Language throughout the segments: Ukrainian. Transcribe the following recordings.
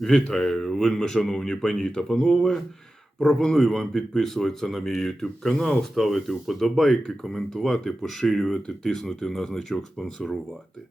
Вітаю, вельми шановні пані та панове. Пропоную вам підписуватися на мій YouTube канал, ставити вподобайки, коментувати, поширювати, тиснути на значок спонсорувати.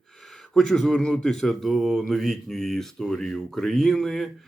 Хочу звернутися до новітньої історії України,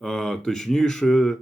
а точніше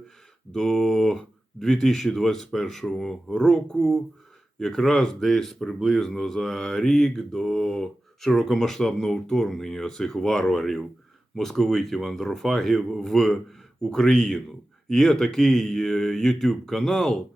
до 2021 року, якраз десь приблизно за рік до широкомасштабного вторгнення цих варварів московитів андрофагів в Україну. Є такий е, YouTube канал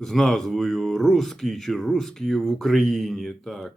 з назвою Руський чи Руський в Україні. Так.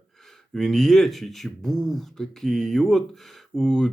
Він є чи, чи був такий. І от у,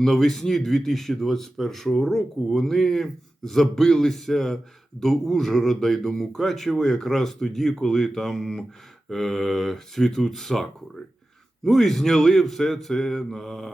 навесні 2021 року вони забилися до Ужгорода і до Мукачева якраз тоді, коли там е, цвітуть сакури. Ну і зняли все це на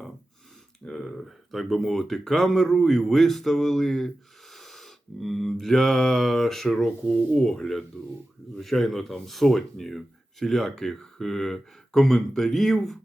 так би мовити, камеру і виставили для широкого огляду. Звичайно, там сотні всіляких е, коментарів.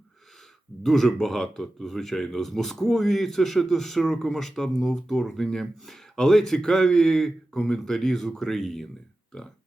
Дуже багато, звичайно, з Московії, це ще до широкомасштабного вторгнення, але цікаві коментарі з України. Так.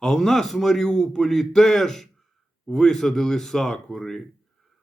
А в нас в Маріуполі теж висадили сакури,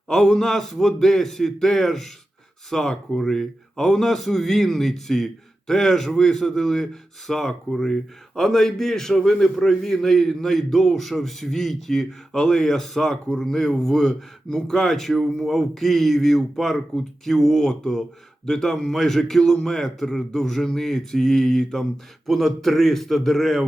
а у нас в Одесі теж сакури, а у нас у Вінниці теж висадили сакури. А найбільша, ви не праві, най, найдовша в світі алея сакур не в Мукачевому, а в Києві, в парку Кіото, де там майже кілометр довжини цієї, там понад 300 дерев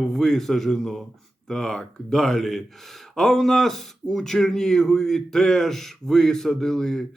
висаджено. Так, далі. А у нас у Чернігові теж висадили.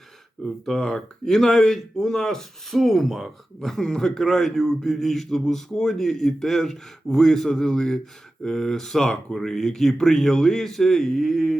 Так. І навіть у нас в Сумах, на, на крайньому північному сході, і теж висадили е, сакури, які прийнялися і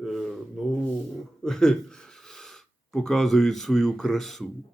е, ну, показують свою красу.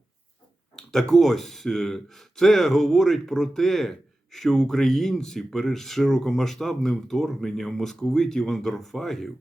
Так ось, е, це говорить про те, що українці перед широкомасштабним вторгненням московитів андрофагів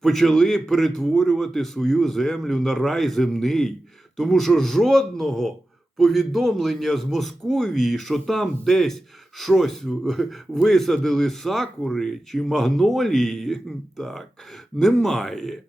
почали перетворювати свою землю на рай земний, тому що жодного повідомлення з Московії, що там десь щось висадили сакури чи магнолії, так, немає.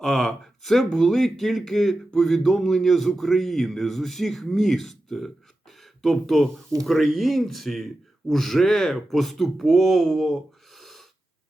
А це були тільки повідомлення з України, з усіх міст. Тобто українці вже поступово,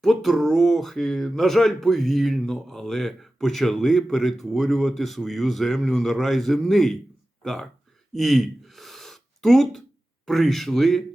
потрохи, на жаль, повільно, але почали перетворювати свою землю на рай земний. Так. І тут прийшли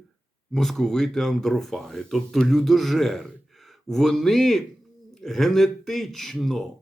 московити андрофаги, тобто людожери. Вони генетично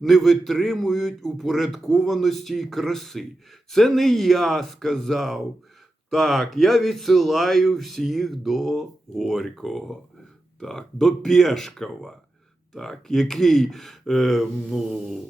не витримують упорядкованості і краси. Це не я сказав. Так, я відсилаю всіх до Горького, так, до Пєшкова, так, який е, ну,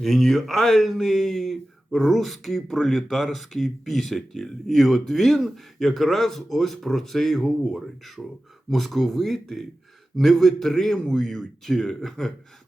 геніальний русський пролетарський пісятель. І от він якраз ось про це і говорить, що московити не витримують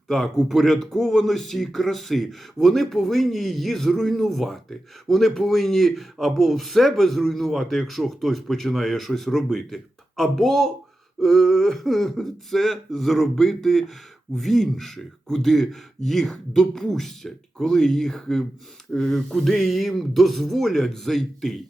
так, упорядкованості і краси. Вони повинні її зруйнувати. Вони повинні або в себе зруйнувати, якщо хтось починає щось робити, або е, це зробити в інших, куди їх допустять, коли їх, е, е, куди їм дозволять зайти.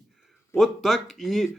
От так і е,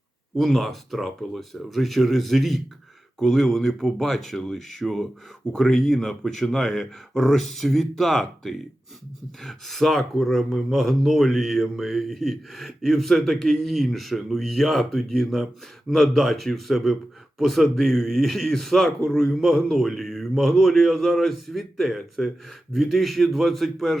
у нас трапилося вже через рік, коли вони побачили, що Україна починає розцвітати сакурами, магноліями і, і все таке інше. Ну, я тоді на, на дачі в себе посадив і, і сакуру, і магнолію. І магнолія зараз цвіте. Це 2021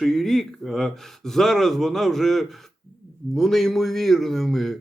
рік, а зараз вона вже ну, неймовірними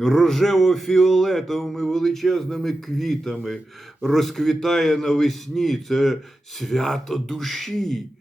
рожево-фіолетовими величезними квітами розквітає навесні. Це свято душі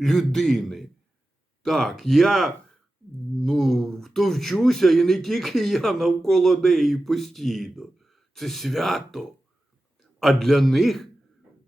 людини. Так, я ну, втовчуся, і не тільки я навколо неї постійно. Це свято. А для них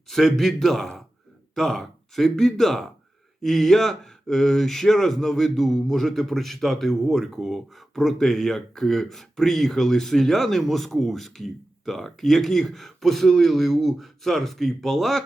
це біда. Так, це біда. І я е, ще раз наведу, можете прочитати Горького про те, як е, приїхали селяни московські, так, яких поселили у царський палац.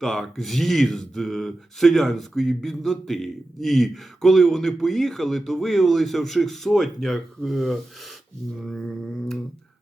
Так, з'їзд е, селянської бідноти. І коли вони поїхали, то виявилося в ших сотнях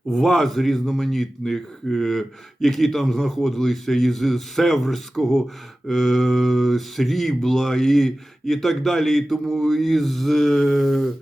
ваз різноманітних, е, які там знаходилися із северського е, срібла і, і так далі. І тому із е,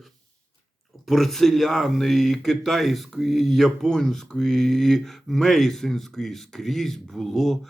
порцеляни, і китайської, і японської, і мейсинської скрізь було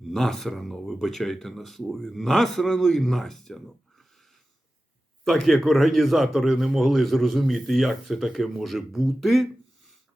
насрано, вибачайте на слові, насрано і настяно. Так як організатори не могли зрозуміти, як це таке може бути,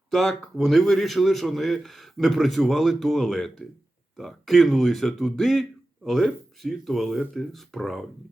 так вони вирішили, що не, не працювали туалети. Так, кинулися туди, але всі туалети справні.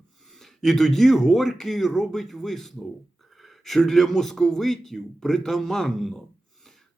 І тоді Горький робить висновок, що для московитів притаманно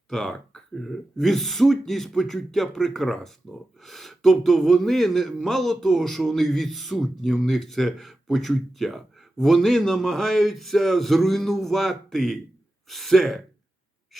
так, е, відсутність почуття прекрасного. Тобто вони не мало того, що вони відсутні, в них це почуття, вони намагаються зруйнувати все,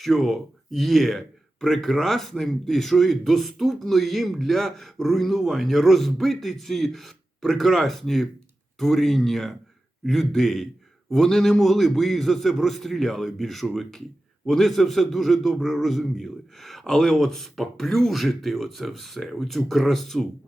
що є прекрасним і що є доступно їм для руйнування, розбити ці прекрасні творіння людей. Вони не могли, бо їх за це б розстріляли більшовики. Вони це все дуже добре розуміли. Але от споплюжити оце все, оцю красу,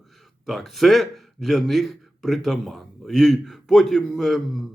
так, це для них притаманно. І потім ем,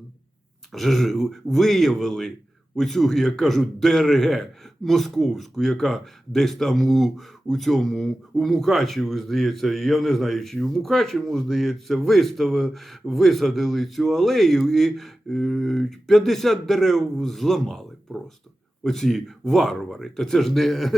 виявили оцю, як кажуть, ДРГ московську, яка десь там у, у цьому, у Мукачеву, здається, я не знаю, чи у Мукачеву, здається, виставили, висадили цю алею і е, 50 дерев зламали просто. Оці варвари, та це ж не,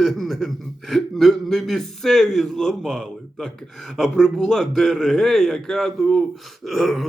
не, не місцеві зламали, так, а прибула ДРГ, яка ну,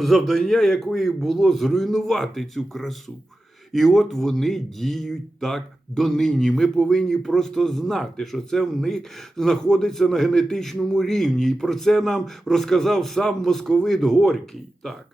завдання якої було зруйнувати цю красу. І от вони діють так донині. Ми повинні просто знати, що це в них знаходиться на генетичному рівні. І про це нам розказав сам московит Горький. Так,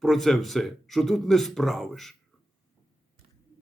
про це все, що тут не справиш.